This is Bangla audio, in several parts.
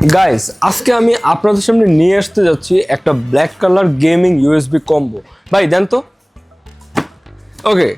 গাইস আজকে আমি আপনাদের সামনে নিয়ে আসতে যাচ্ছি একটা black colour gaming USB combo ভাই, দেন তো। ওকে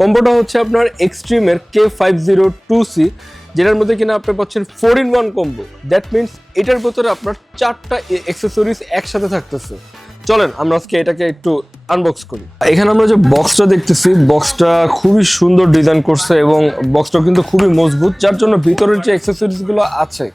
কম্বোটা হচ্ছে আপনার এক্সট্রিমের K five zero two C যেটার মধ্যে কিনা আপনি পাচ্ছেন four in one combo that means এটার ভেতরে আপনার চারটা অ্যাক্সেসরিজ একসাথে থাকতেছে। চলেন, আমরা আজকে এটাকে একটু আনবক্স করি। এখানে আমরা যে বক্সটা দেখতেছি বক্সটা খুবই সুন্দর ডিজাইন করছে এবং বক্সটা কিন্তু খুবই মজবুত, যার জন্য ভিতরের যে অ্যাক্সেসরিজগুলো আছে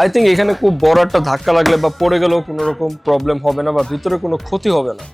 আই থিঙ্ক এখানে খুব বড় একটা ধাক্কা লাগলে বা পড়ে গেলেও কোনো রকম প্রবলেম হবে না বা ভিতরে কোনো ক্ষতি হবে না।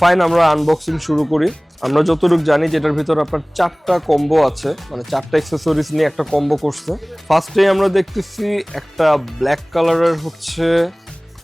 ফাইন আমরা আনবক্সিং শুরু করি। আমরা যতটুকু জানি যে এটার ভিতরে আপনার চারটা কম্বো আছে মানে চারটা অ্যাক্সেসরিজ নিয়ে একটা কম্বো করছে। ফার্স্টে আমরা দেখতেছি একটা ব্ল্যাক কালারের হচ্ছে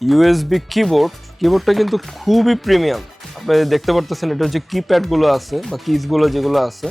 ইউএসবি কিবোর্ড কিবোর্ডটা কিন্তু খুবই প্রিমিয়াম আপনি দেখতে পারতেছেন এটা যে কিপ্যাডগুলো আছে বা কিজগুলো যেগুলো আছে।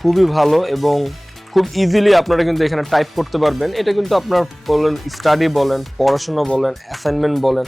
খুবই ভালো এবং খুব ইজিলি আপনারা কিন্তু এখানে টাইপ করতে পারবেন। এটা কিন্তু আপনার বলেন স্টাডি বলেন, পড়াশোনা বলেন অ্যাসাইনমেন্ট বলেন।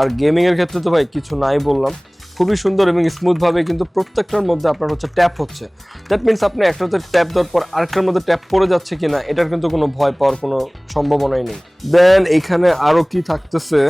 আর গেমিংয়ের ক্ষেত্রে তো ভাই কিছু নাই বললাম। খুবই সুন্দর এবং স্মুথভাবে কিন্তু প্রত্যেকটার মধ্যে আপনার হচ্ছে ট্যাপ হচ্ছে। দ্যাট মিনস আপনি একটাতে ট্যাপ দেওয়ার পর আরেকটার মধ্যে ট্যাপ পড়ে যাচ্ছে কিনা, এটার কিন্তু কোনো ভয় পাওয়ার কোনো সম্ভাবনাই নেই। দেন এখানে আরও কি থাকতেছে?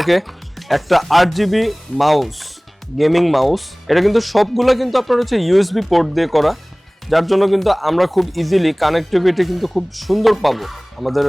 ওকে একটা আট জিবি মাউস গেমিং মাউস এটা কিন্তু সবগুলো কিন্তু আপনার হচ্ছে ইউএসবি পোর্ট দিয়ে করা। যার জন্য কিন্তু আমরা খুব ইজিলি কানেক্টিভিটি কিন্তু খুব সুন্দর পাবো। আমাদের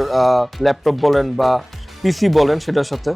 ল্যাপটপ বলেন বা পিসি বলেন সেটার সাথে।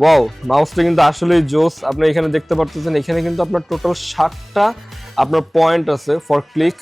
ওয়াও মাউসটা কিন্তু আসলেই জোস। আপনি এখানে দেখতে পারতেছেন, এখানে কিন্তু আপনার টোটাল ষাটটা আপনার পয়েন্ট আছে ফর ক্লিক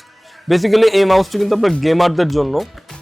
বেসিক্যালি এই মাউসটা কিন্তু আপনার গেমারদের জন্য,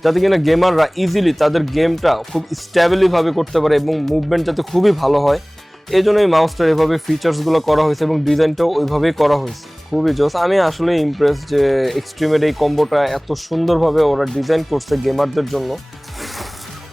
যাতে কিনা গেমাররা ইজিলি তাদের গেমটা খুব স্ট্যাবলি ভাবে করতে পারে এবং মুভমেন্ট যাতে খুবই ভালো হয়। এই মাউসটার এভাবে ফিচার্সগুলো করা হয়েছে এবং ডিজাইনটাও ওইভাবেই করা হয়েছে। খুবই জোস। আমি আসলে ইমপ্রেস যে এক্সট্রিমের এই কম্বোটা এত সুন্দরভাবে ওরা ডিজাইন করছে গেমারদের জন্য।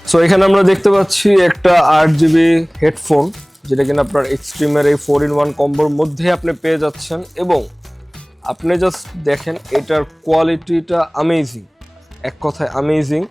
সো এখানে আমরা দেখতে পাচ্ছি একটা আট জিবি হেডফোন যেটা কিনা আপনার এক্সট্রিমের এই ফোর ইন ওয়ান কম্বোর মধ্যে আপনি পেয়ে যাচ্ছেন এবং আপনি জাস্ট দেখেন এটার কোয়ালিটিটা আমেজিং এক কথায় আমেজিং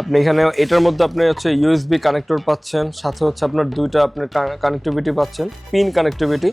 আপনি এখানে, এটার মধ্যে আপনি হচ্ছে ইউএসবি কানেক্টর পাচ্ছেন, সাথে হচ্ছে আপনার দুইটা আপনার কানেক্টিভিটি পাচ্ছেন পিন কানেক্টিভিটি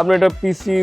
আপনি এটা পিসি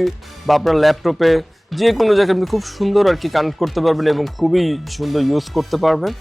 বা আপনার ল্যাপটপে যে কোনো জায়গায় আপনি খুব সুন্দর আর কি কানেক্ট করতে পারবেন এবং খুবই সুন্দর ইউজ করতে পারবেন।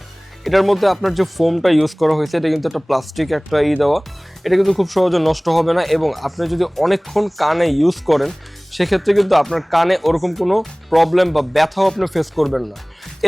এটার মধ্যে আপনার যে ফোমটা ইউজ করা হয়েছে, এটা কিন্তু একটা প্লাস্টিক একটা ই দেওয়া। এটা কিন্তু খুব সহজে নষ্ট হবে না এবং আপনি যদি অনেকক্ষণ কানে ইউজ করেন সেক্ষেত্রে কিন্তু আপনার কানে ওরকম কোনো প্রবলেম বা ব্যথাও আপনি ফেস করবেন না।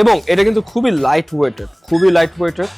এবং এটা কিন্তু খুবই লাইট ওয়েটেড খুবই লাইট ওয়েটেড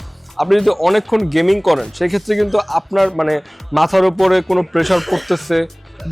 আপনি যদি অনেকক্ষণ গেমিং করেন, সেক্ষেত্রে কিন্তু আপনার মানে মাথার উপরে কোনো প্রেশার পড়তেছে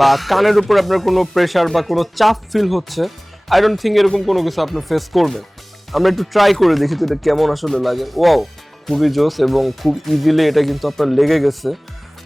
বা কানের উপর আপনার কোনো প্রেশার বা কোনো চাপ ফিল হচ্ছে আই ডোন্ট থিঙ্ক এরকম কোনো কিছু আপনি ফেস করবেন। আমরা একটু ট্রাই করে দেখি তো এটা কেমন আসলে লাগে। ওয়াও খুবই জোস এবং খুব ইজিলি এটা কিন্তু আপনার লেগে গেছে।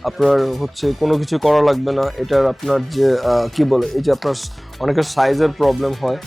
আপনার হচ্ছে কোনো কিছু করা লাগবে না। এটার আপনার যে কি বলে, এই যে আপনার অনেকের সাইজের প্রবলেম হয়,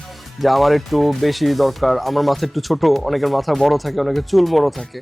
যে আমার একটু বেশি দরকার, আমার মাথা একটু ছোট, অনেকের মাথা বড় থাকে, অনেকের চুল বড় থাকে।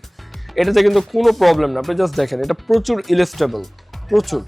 এটাতে কিন্তু কোনো প্রবলেম না। আপনি জাস্ট দেখেন, এটা প্রচুর ইলেস্টেবল প্রচুর।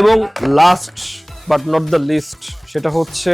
এবং last but not the least সেটা হচ্ছে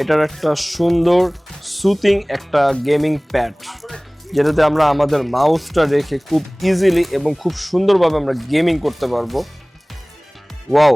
এটার একটা সুন্দর সুতিং একটা গেমিং প্যাড যেটাতে আমরা আমাদের মাউসটা রেখে খুব ইজিলি এবং খুব সুন্দরভাবে আমরা গেমিং করতে পারব। ওয়াও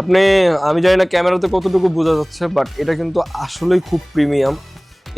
আপনি, আমি জানি না ক্যামেরাতে কতটুকু বোঝা যাচ্ছে বাট এটা কিন্তু আসলেই খুব প্রিমিয়াম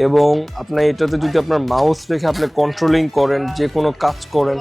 এবং আপনার এটাতে যদি আপনার মাউস রেখে আপনি কন্ট্রোলিং করেন, যে কোনো কাজ করেন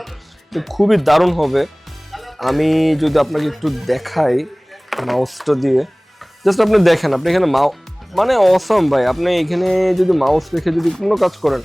খুবই দারুণ হবে। আমি যদি আপনাকে একটু দেখাই মাউসটা দিয়ে। জাস্ট আপনি দেখেন, আপনি এখানে মাউ মানে অসম ভাই। আপনি এখানে যদি মাউস রেখে যদি কোনো কাজ করেন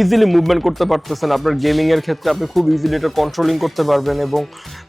ইজিলি মুভমেন্ট করতে পারতেছেন। আপনার গেমিংয়ের ক্ষেত্রে আপনি খুব ইজিলি এটা কন্ট্রোলিং করতে পারবেন এবং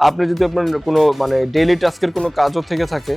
আপনি যদি আপনার কোনো মানে ডেইলি টাস্কের কোনো কাজও থেকে থাকে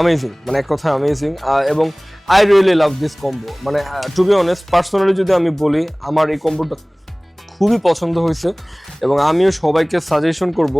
আমেজিং মানে এক কথা আমেজিং এবং I really love this combo মানে টু বি অনেস্ট পার্সোনালি যদি আমি বলি, আমার এই কম্বোটা খুবই পছন্দ হয়েছে এবং আমিও সবাইকে সাজেশন করব।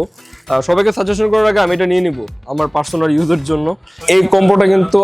সবাইকে সাজেশন করার আগে আমি এটা নিয়ে নিব আমার পার্সোনাল ইউজের জন্য। এই কম্বোটা কিন্তু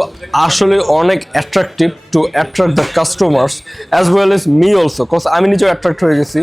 আসলে অনেক attractive to attract the customers as well as me also cause আমি নিজেও অ্যাট্রাক্ট হয়ে গেছি।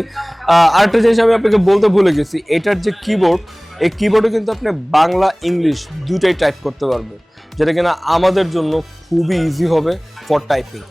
আরেকটা জিনিস আমি আপনাকে বলতে ভুলে গেছি, এটার যে কিবোর্ড এই কিবোর্ডে কিন্তু আপনি বাংলা ইংলিশ দুটাই টাইপ করতে পারবেন, যেটা কিনা আমাদের জন্য খুবই ইজি হবে ফর টাইপিং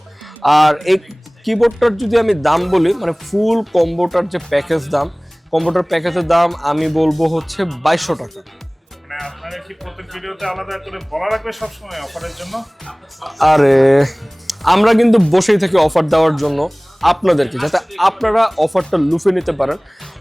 আর এই কিবোর্ডটার যদি আমি দাম বলি মানে ফুল কম্বোটার যে প্যাকেজ দাম কম্বোটার প্যাকেজের দাম আমি বলব হচ্ছে বাইশশো টাকা। মানে আরে আমরা কিন্তু বসেই থাকি অফার দেওয়ার জন্য আপনাদেরকে যাতে আপনারা অফারটা লুফে নিতে পারেন।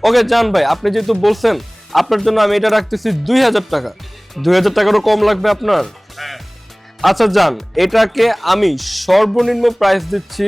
ওকে জান ভাই আপনি যেহেতু বলছেন আপনার জন্য আমি এটা রাখতেছি দুই হাজার টাকা। দুই হাজার টাকারও কম লাগবে আপনার? হ্যাঁ। আচ্ছা জান এটাকে আমি সর্বনিম্ন প্রাইস দিচ্ছি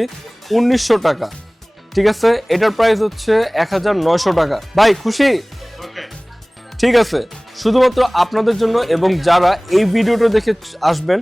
উনিশশো টাকা। ঠিক আছে? এটার প্রাইস হচ্ছে এক হাজার নয়শো টাকা। ভাই খুশি? ঠিক আছে। শুধুমাত্র আপনাদের জন্য এবং যারা এই ভিডিওটা দেখে আসবেন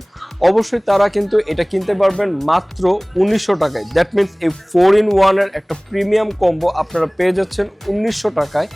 অবশ্যই তারা কিন্তু এটা কিনতে পারবেন মাত্র উনিশশো টাকায়। দ্যাট মিনস এই ফোর ইন ওয়ানের একটা প্রিমিয়াম কম্বো আপনারা পেয়ে যাচ্ছেন উনিশশো টাকায়।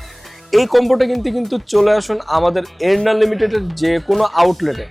এই কম্বোটা কিন্তু কিন্তু চলে আসুন আমাদের এর্না লিমিটেডের যে কোনো আউটলেটে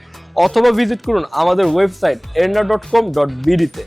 অথবা ভিজিট করুন আমাদের ওয়েবসাইট এর্না ডট কম ডট বিডিতে